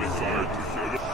unified together.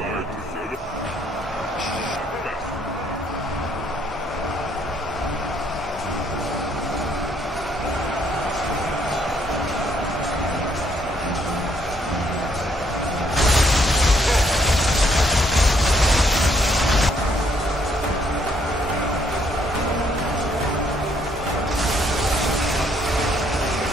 Side together. Side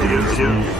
together.